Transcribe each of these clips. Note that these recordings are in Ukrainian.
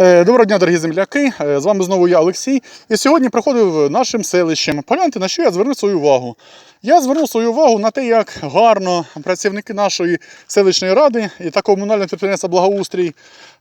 Е, Доброго дня, дорогі земляки! Е, З вами знову я, Олексій. І сьогодні проходив нашим селищем. Погляньте, на що я звернув свою увагу. Я звернув свою увагу на те, як гарно працівники нашої селищної ради і та комунального підприємства Благоустрій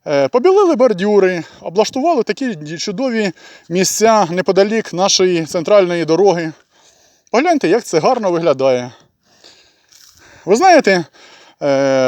е, побілили бордюри, облаштували такі чудові місця неподалік нашої центральної дороги. Погляньте, як це гарно виглядає. Ви знаєте,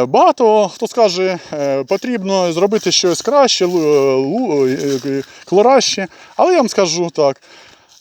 багато хто скаже, е, потрібно зробити щось краще, е, краще. Але я вам скажу так.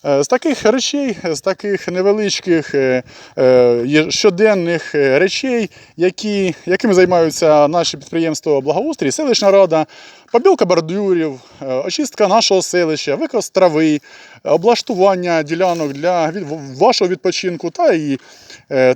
Е, З таких речей, з таких невеличких е, е, щоденних речей, які, якими займаються наші підприємства благоустрій, селищна рада, побілка бордюрів, очистка нашого селища, викос трави, облаштування ділянок для вашого відпочинку та і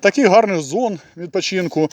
таких гарних зон відпочинку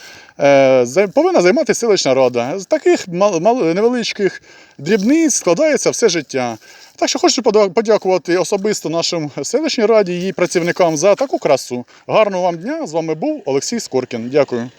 повинна займатися селищна рада. З таких невеличких дрібниць складається все життя. Так що хочу подякувати особисто нашим селищній раді її працівникам за таку красу. Гарного вам дня! З вами був Олексій Скоркін. Дякую.